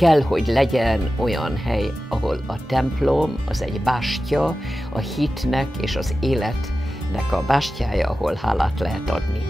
kell, hogy legyen olyan hely, ahol a templom az egy bástya, a hitnek és az életnek a bástyája, ahol hálát lehet adni.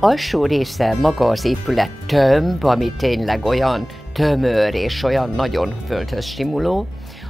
Alsó része maga az épület tömb, ami tényleg olyan tömör és olyan nagyon földhöz simuló,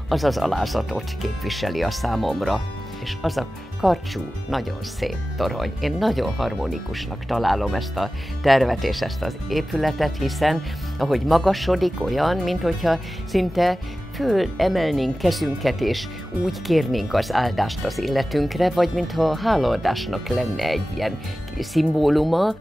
az az alázatot képviseli a számomra. És az a karcsú, nagyon szép torony. Én nagyon harmonikusnak találom ezt a tervet és ezt az épületet, hiszen ahogy magasodik olyan, mint hogyha szinte föl emelnénk kezünket, és úgy kérnénk az áldást az életünkre, vagy mintha hálaadásnak lenne egy ilyen szimbóluma,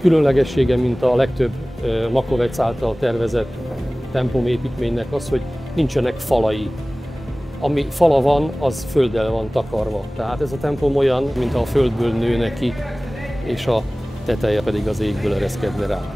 Különlegessége, mint a legtöbb Makovec által tervezett templomépítménynek az, hogy nincsenek falai. Ami fala van, az földdel van takarva. Tehát ez a templom olyan, mintha a földből nőne ki, és a teteje pedig az égből ereszkedne rá.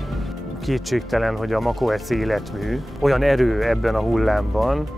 Kétségtelen, hogy a Makovec életmű olyan erő ebben a hullámban,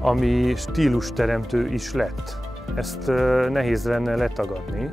ami stílusteremtő is lett. Ezt nehéz lenne letagadni.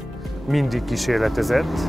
Mindig kísérletezett,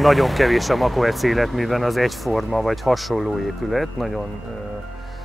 nagyon kevés a Makovec életműben az egyforma vagy hasonló épület, nagyon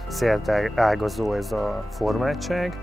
szerte ágazó ez a formátság,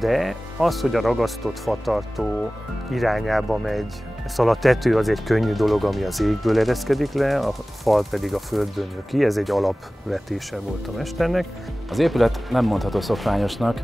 de az, hogy a ragasztott fatartó irányába megy, szóval a tető az egy könnyű dolog, ami az égből ereszkedik le, a fal pedig a földből nő ki, ez egy alapvetése volt a mesternek. Az épület nem mondható szokványosnak,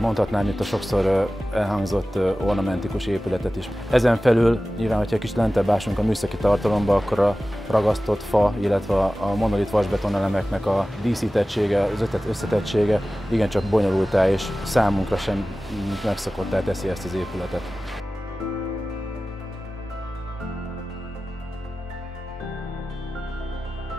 Mondhatnám itt a sokszor elhangzott ornamentikus épületet is. Ezen felül nyilván, hogyha egy kis lentebb ásunk a műszaki tartalomba, akkor a ragasztott fa, illetve a monolit vasbeton elemeknek a díszítettsége, az összetettsége igencsak bonyolultá és számunkra sem megszokottá teszi ezt az épületet.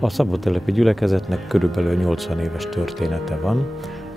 A szabadtelepi gyülekezetnek körülbelül 80 éves története van.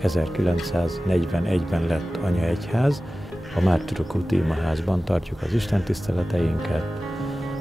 1941-ben lett anyaegyház, a Mártirok úti imaházban tartjuk az istentiszteleteinket,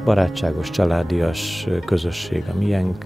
barátságos, családias közösség a miénk,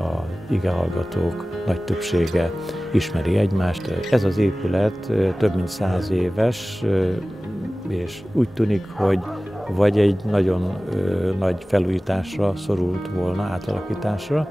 a igehallgatók nagy többsége ismeri egymást. Ez az épület több mint száz éves, és úgy tűnik, hogy vagy egy nagyon ö, nagy felújításra szorult volna, átalakításra,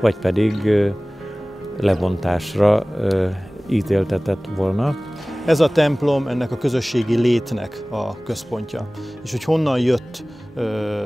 vagy pedig ö, lebontásra ö, ítéltetett volna. Ez a templom ennek a közösségi létnek a központja. És hogy honnan jött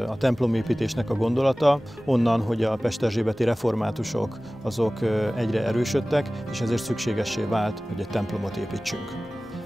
a templomépítésnek a gondolata, onnan, hogy a pesterzsébeti reformátusok azok egyre erősödtek, és ezért szükségessé vált, hogy egy templomot építsünk.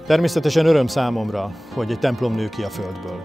Természetesen öröm számomra, hogy egy templom nő ki a földből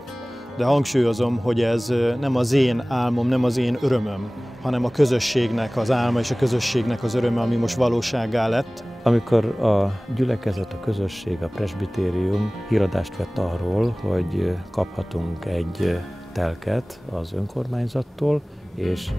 de hangsúlyozom, hogy ez nem az én álmom, nem az én örömöm, hanem a közösségnek az álma és a közösségnek az öröme, ami most valóságá lett. Amikor a gyülekezet, a közösség, a presbitérium híradást vett arról, hogy kaphatunk egy telket az önkormányzattól, és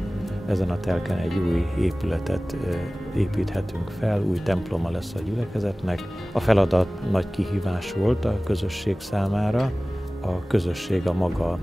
ezen a telken egy új épületet építhetünk fel, új temploma lesz a gyülekezetnek. A feladat nagy kihívás volt a közösség számára, a közösség a maga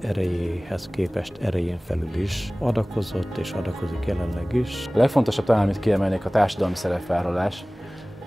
erejéhez képest erején felül is adakozott és adakozik jelenleg is. A legfontosabb talán, amit kiemelnék, a társadalmi szerepvállalás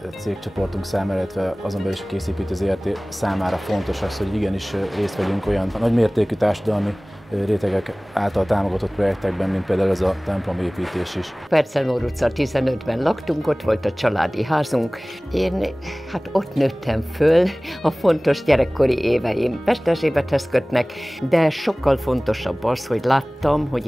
a cégcsoportunk számára, illetve azon belül is a készépítő ZRT számára fontos az, hogy igenis részt vegyünk olyan nagymértékű társadalmi rétegek által támogatott projektekben, mint például ez a templomépítés is. Percelmór utca 15-ben laktunk, ott volt a családi házunk. Én hát ott nőttem föl, a fontos gyerekkori éveim Pesterzsébethez kötnek, de sokkal fontosabb az, hogy láttam, hogy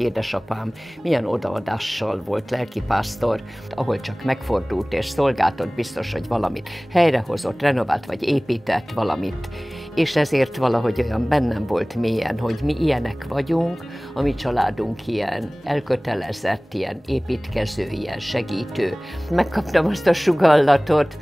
édesapám milyen odaadással volt lelkipásztor, ahol csak megfordult és szolgáltott, biztos, hogy valamit helyrehozott, renovált vagy épített valamit és ezért valahogy olyan bennem volt mélyen, hogy mi ilyenek vagyunk, a mi családunk ilyen elkötelezett, ilyen építkező, ilyen segítő. Megkaptam azt a sugallatot,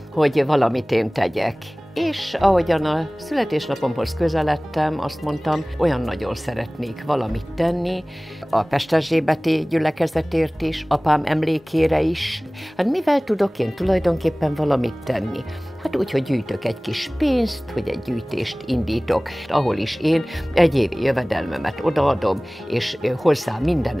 hogy valamit én tegyek. És ahogyan a születésnapomhoz közeledtem, azt mondtam, olyan nagyon szeretnék valamit tenni, a Pesterzsébeti gyülekezetért is, apám emlékére is. Hát mivel tudok én tulajdonképpen valamit tenni? Hát úgy, hogy gyűjtök egy kis pénzt, hogy egy gyűjtést indítok, ahol is én egy évi jövedelmemet odaadom, és hozzá minden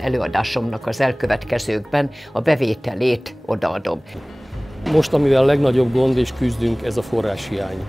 előadásomnak az elkövetkezőkben a bevételét odaadom. Most, amivel legnagyobb gond és küzdünk, ez a forráshiány.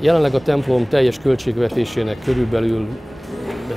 Jelenleg a templom teljes költségvetésének körülbelül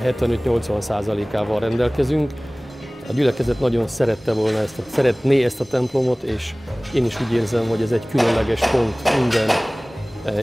75-80 százalékával rendelkezünk. A gyülekezet nagyon szerette volna ezt, szeretné ezt a templomot, és én is úgy érzem, hogy ez egy különleges pont minden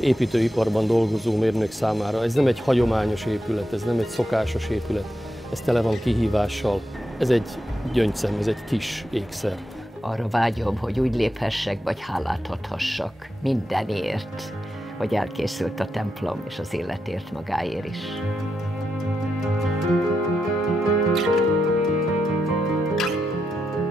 építőiparban dolgozó mérnök számára. Ez nem egy hagyományos épület, ez nem egy szokásos épület, ez tele van kihívással. Ez egy gyöngyszem, ez egy kis ékszer arra vágyom, hogy úgy léphessek, vagy hálát adhassak mindenért, hogy elkészült a templom és az életért magáért is.